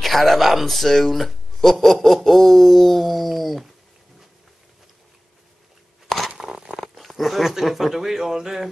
caravan soon. Ho ho ho ho! First thing I've had to eat all day.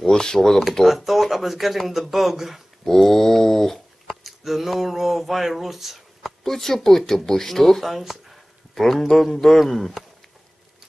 What's wrong with I thought I was getting the bug, Oh, the norovirus. put your put the bush No stuff. thanks. Brum brum brum.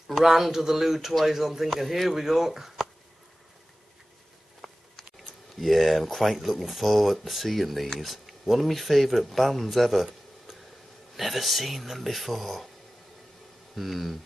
Ran to the loo twice. I'm thinking, here we go. Yeah, I'm quite looking forward to seeing these. One of my favourite bands ever. Never seen them before. Hmm.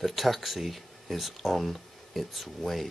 The taxi is on its way.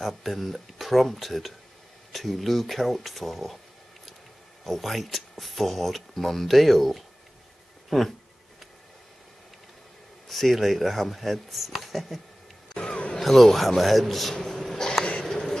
I've been prompted to look out for a white Ford Mondeo. Hmm. See you later, hammerheads. Hello, hammerheads.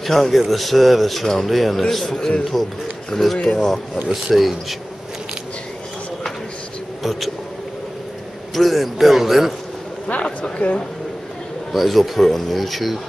Can't get the service round here in this fucking pub, in this bar at the Sage. But brilliant building. That's okay. Might as well put it on YouTube.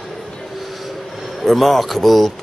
Remarkable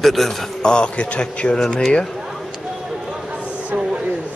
bit of architecture in here. So is.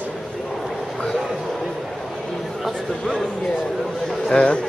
That's the room. Yeah.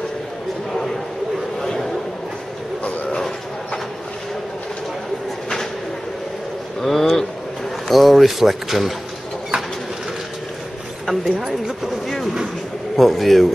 Uh, oh, reflecting. And behind, look at the view. What view?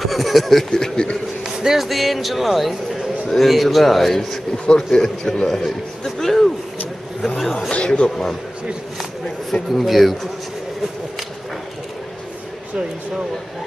There's the angel eye. angel angel eyes? What angel eyes? The blue. The blue. Oh, shut up, man. Fucking view. So you saw what?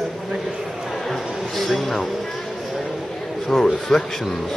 See now. All reflections.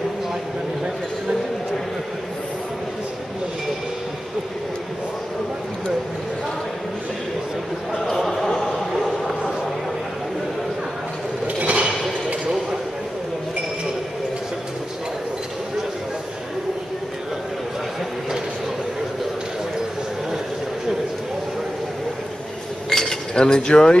Any joy?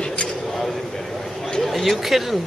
Are you kidding?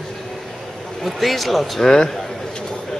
With these lot? Yeah?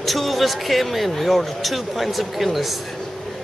Two of us came in, we ordered two pints of Guinness.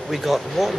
We got one.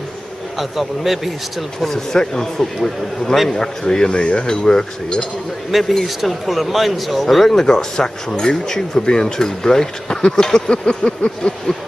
I thought, well, maybe he's still pulling. It's the second foot with man actually in here who works here. Maybe he's still pulling mine, so. I reckon they got sacked from YouTube for being too bright.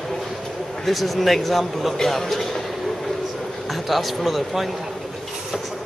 This is an example of that. I had to ask for another pint.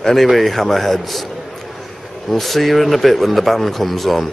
Anyway, hammerheads, we'll see you in a bit when the band comes on.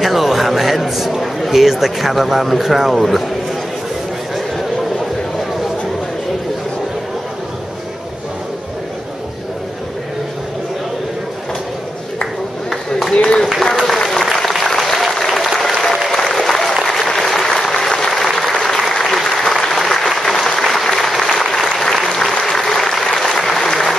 Hello, hammerheads. Here's the caravan crowd.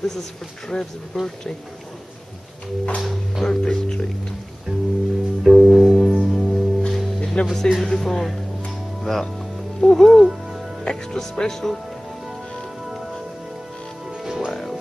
This is for Trev's birthday. Birthday treat. You've never seen it before. No. Woohoo! Extra special. Wow.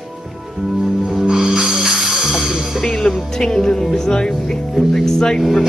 I can feel them tingling beside me with excitement.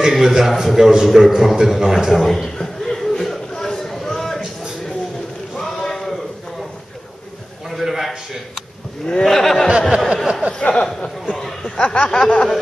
Sticking with that for girls who grow crump in the night, are we? Want a bit of action? Want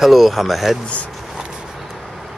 Hello, hammerheads.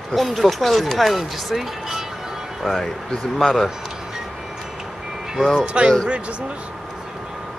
For Under twelve pounds, you see. Right, does it matter? Well, it's Tyne uh, Bridge, isn't it?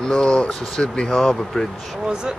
no, it's a Sydney Harbour Bridge. Was it?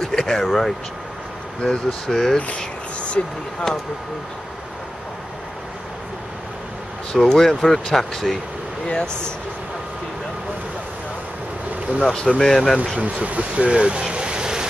yeah, right. There's a surge. Sydney Harbour Bridge. So we're waiting for a taxi, Yes. And that's the main entrance of the Sage.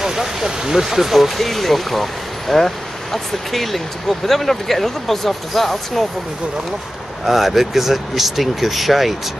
Oh, that's the, Mr. that's Bus, the Keeling. fuck off. Eh? That's the Keeling to go. But then we'd have to get another bus after that. That's no fucking good, I'm not. Aye, because you stink of shite.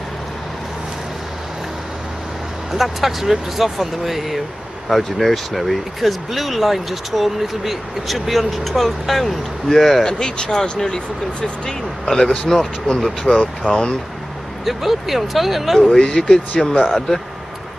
And that taxi ripped us off on the way here. How do you know, Snowy? Because Blue Line just told me it'll be it should be under twelve pound. Yeah. And he charged nearly fucking fifteen. And if it's not under £12, It will be, I'm telling you now. so you could see mad.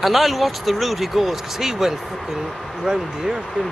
And I'll watch the route he goes, because he went fucking round the earth, him.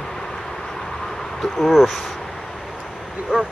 The earth. The earth.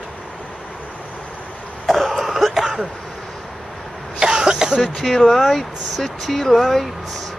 City lights, city lights.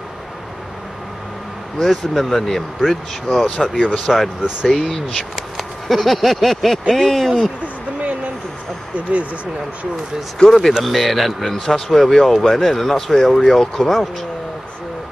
Where's the Millennium Bridge? Oh, it's at the other side of the Sage. If you tell me this is the main entrance, uh, it is, isn't it? I'm sure it is. It's got to be the main entrance. That's where we all went in, and that's where we all come out. Yeah, it's, uh,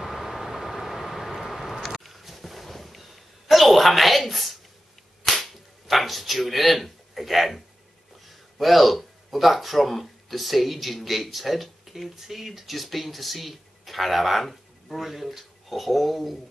Hello, hammerheads! Thanks for tuning in again. Well, we're back from the Sage in Gateshead. Gateshead. Just been to see Caravan. Brilliant. Ho ho!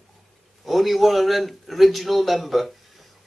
Only one original member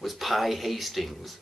was Pye Hastings.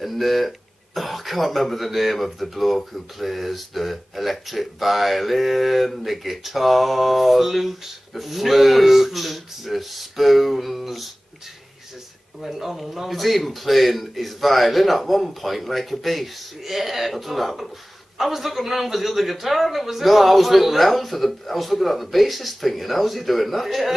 And uh, oh, I can't remember the name of the bloke who plays the electric violin, the guitar, Flute. the flute, the spoons. Jesus. Went on and on. He's even playing his violin at one point like a bass. Yeah. I don't know. I was looking around for the other guitar and it was No, I was looking around for the. I was looking at the bassist thinking, how's he doing that? And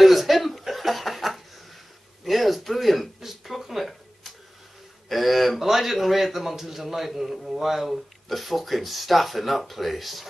it was him. yeah, it was brilliant. Just plucking it. Um, Well, I didn't rate them until tonight, and wow, the fucking staff in that place,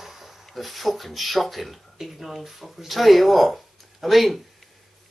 they're fucking shocking. ignorant fuckers. Tell you what, I mean,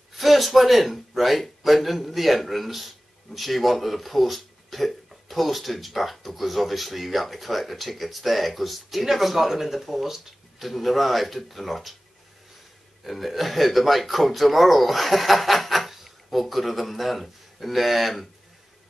first went in, right, went into the entrance, and she wanted a post postage back because obviously you had to collect the tickets there because You never got them in the post. didn't arrive, did they not? And they might come tomorrow. what good of them then? And um,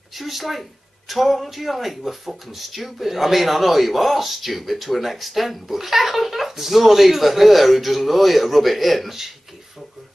she was like talking to you like you were fucking stupid. I mean, I know you are stupid to an extent, but there's no need for her who doesn't know you to rub it in. Cheeky fucker.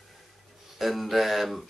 And um,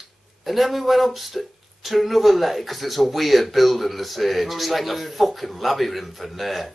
and then we went up st- to another letter because it's a weird building. It's just Very like a fucking labyrinth in there.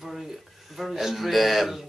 Very, very And, strange. um,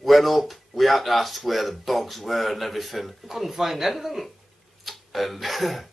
Went up. We had to ask where the bogs were and everything. couldn't find anything. And and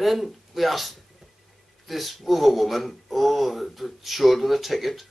then we asked this other woman. Oh, showed her the ticket.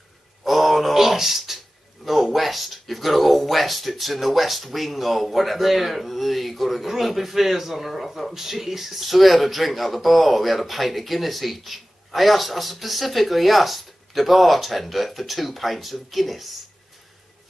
Oh no, East. No west. You've got to go west. It's in the west wing or whatever. there. You got to go. Grumpy face on her. I thought, Jesus. So we had a drink at the bar. We had a pint of Guinness each. I asked. I specifically asked the bartender for two pints of Guinness.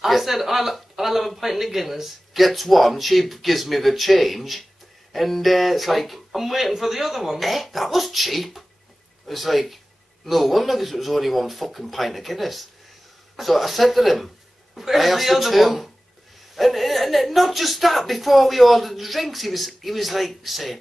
I Yeah. said, I'll, I'll have a pint of Guinness. Gets one. She gives me the change, and uh, it's like, I'm waiting for the other one. eh, that was cheap. It's like, no wonder because it was only one fucking pint of Guinness. So I said to him, I Where's asked the other one? And, and, and not just that, before we ordered the drinks, he was he was like saying,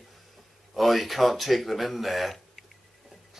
"Oh, you can't take them in there.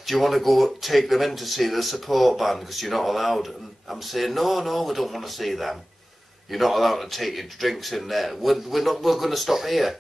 Do you want to go take them in to see the support band because you're not allowed?" And I'm saying, "No, no, we don't want to see them. You're not allowed to take your drinks in there. We're, we're not. We're going to stop here."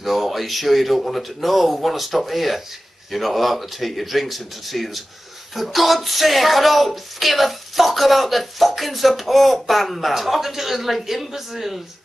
No, are you sure you don't want to? No, we want to stop here. You're not allowed to take your drinks in to see this. For God's sake, I don't give a fuck about the fucking support band, man. Talking to us like imbeciles.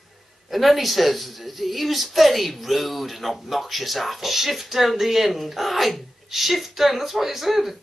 And then he says he was very rude and obnoxious after. Shift down the end. I Shift down, that's what he said.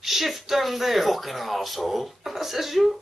Shift down there. fucking arsehole. And I says, you.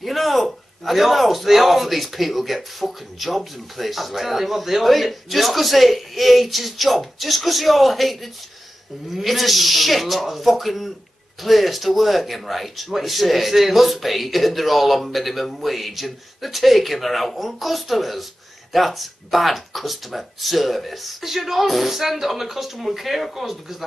You know, I They don't all- know they how all- half of these people get fucking jobs in places I'll like tell that. you what, they all I mean, get- just because they hate his job, just because they all hate it, it's a shit fucking place to work in, right? What you should be say saying it must be, and they're all on minimum wage, and they're taking her out on customers. That's bad customer service. They should all send it on the customer care course because they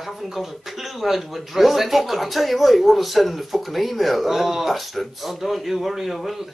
haven't got a clue how to address Well, fuck, anybody. I'll tell you what, you want to send a fucking email to Oh, them bastards. Oh, don't you worry, I will.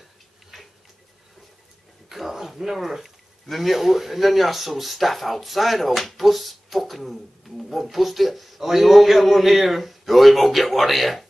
God, I've never. Then you, and then you have some staff outside about bus fucking what bus do Oh, you won't get one here. Oh, you won't get one here.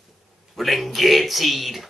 We're in Gateshead.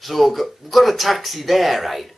So we've got a taxi there, right?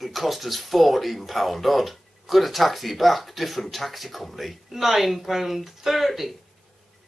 It cost us fourteen pound odd. Got a taxi back, different taxi company. Nine pound thirty.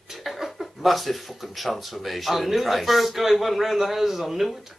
Massive fucking transformation I in knew price. the first guy went round the houses. I knew it.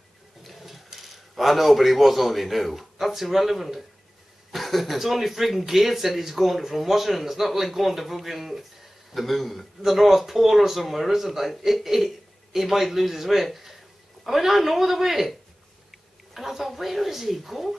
I know, but he was only new. That's irrelevant. It's only frigging Gates that he's going to from Washington. It's not like going to fucking The moon. the North Pole or somewhere, is it? Like, he, he, he might lose his way. I mean, I know the way. And I thought, where does he go?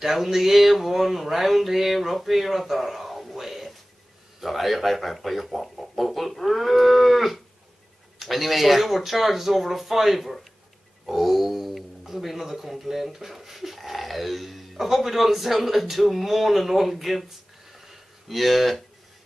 Down the A1, round here, up here. I thought, oh, wait. Anyway, So yeah. you were charged over a fiver. Oh. There'll be another complaint. I hope we don't sound like two moaning old kids. Yeah.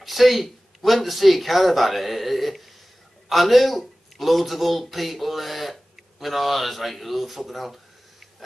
See, went to see Caravan. eh, eh, eh, I knew loads of old people there. You know, I was like, oh, fucking hell.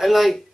And like,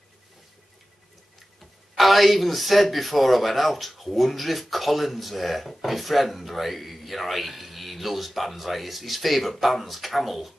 I even said before I went out, I wonder if Colin's there. My friend, right, you know, he, he loves bands, like, his, his favourite band's Camel.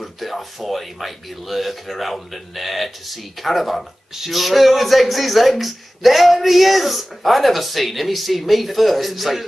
But I thought he might be lurking around in there to see Caravan. Sure. Sure as eggs is eggs. There he is. I never seen him. He seen me first. It's like,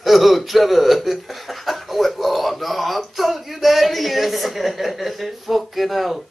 oh, Trevor. I went, oh no, I'm telling you, there he is. fucking hell.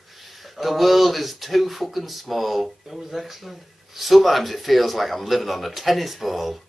The Oh. world is too fucking small. It was excellent. Sometimes it feels like I'm living on a tennis ball.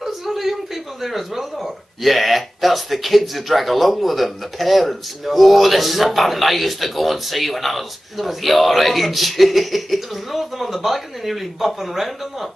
There's a lot of young people there as well, though. Yeah, that's the kids who drag along with them, the parents. No, oh, this is a band I used to go and see when I was There was your age. There was loads of them on the back, balcony nearly bopping around and that.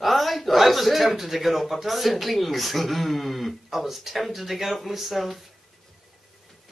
Aye, like I I was said, tempted to get up, I tell you. Simplings. I was tempted to get up myself.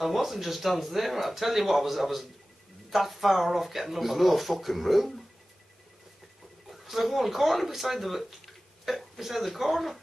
I wasn't just down there. I tell you what, I was I was that far off getting up. There's no thought. fucking room. There's a whole corner beside the eh, beside the corner.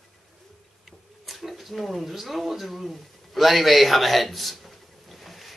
There's no room. There's loads of room. well, anyway, hammerheads.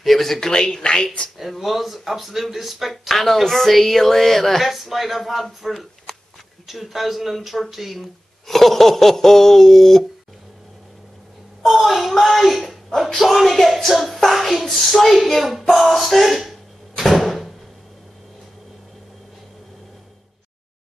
It was a great night. It was absolutely spectacular. And I'll see you later. Best night I've had for 2013. Ho ho ho ho! Oi, mate! I'm trying to get some fucking sleep, you bastard!